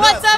Waves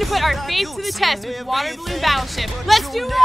to put our faith to the test with Water Balloon Battleship. Let's do it!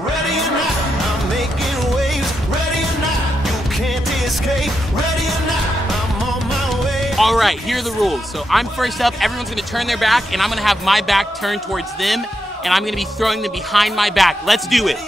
Ready or not, I'm making waves. Ready or not, you can't escape. Ready or not, I'm on my way. All right, here are the rules. So I'm first up. Everyone's gonna turn their back, and I'm gonna have my back turned towards them, and I'm gonna be throwing them behind my back. Let's do it.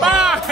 Five,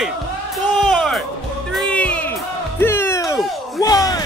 four, three, two, one.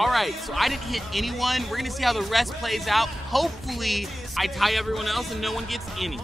All right, so I didn't hit anyone. We're gonna see how the rest plays out. Hopefully, I tie everyone else and no one gets any.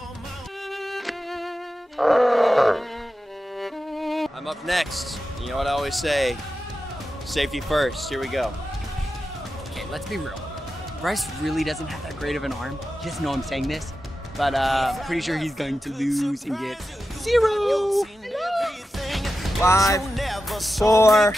I'm up next. You know what I always say safety first. Here we go. Okay, let's be real. Bryce really doesn't have that great of an arm. He doesn't know I'm saying this, but uh, pretty sure he's going to lose and get zero. Five, four,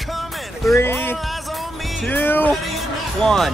three, two, one.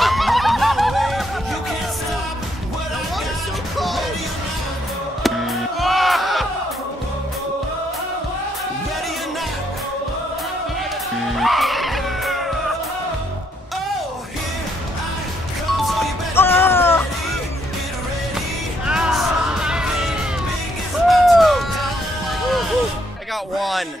Got one.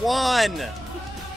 One.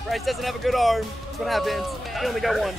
Bryce doesn't have a good arm. That's what happens. He only got one.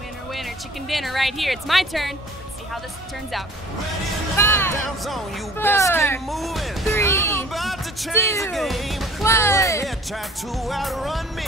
Winner, winner, chicken dinner right here. It's my turn. Let's see how this turns out. Five, Down you best get four, moving. three, I'm about to change the game. One. ahead, try to outrun me.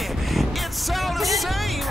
It's all the same.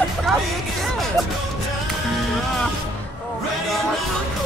Ow! Got me again. Ready or not.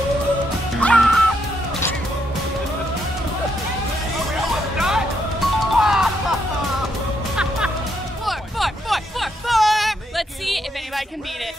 four, four, four, four, four. Let's see if anybody can beat it.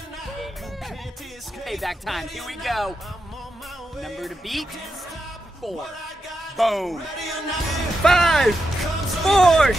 Payback time. Here we go. Number to beat. Four. Boom. Five, four,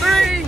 three.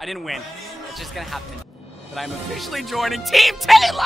I didn't win. It's just gonna happen. But I'm officially joining Team Taylor!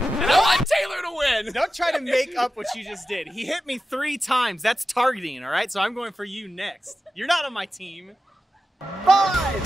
And I want Taylor to win! Don't try to make up what you just did. He hit me three times. That's targeting, all right? So I'm going for you next. You're not on my team. Five,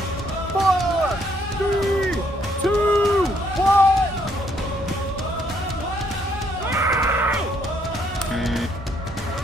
four, three, two, one.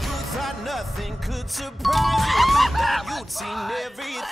You thought nothing could surprise you. You'd seen everything, but you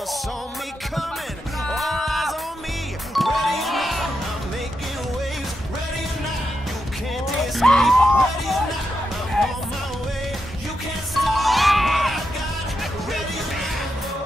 never saw me coming. All eyes on me. Ready or not, I'm making waves. Ready or not, you can't escape. Ready or not, I'm on my way. You can't stop what I got. Ready or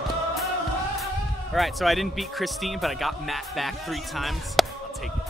not. All right, so I didn't beat Christine, but I got Matt back three times. I'll take it.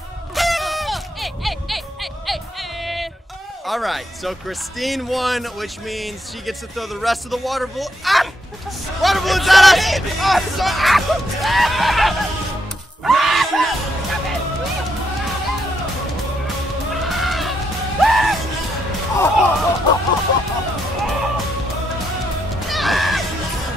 All right, so Christine won, which means she gets to throw the rest of the water balloon. Ah! Water balloons at us! Sorry.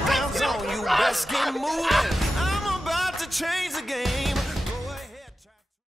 Down zone, you best get moving. I'm about to change the game.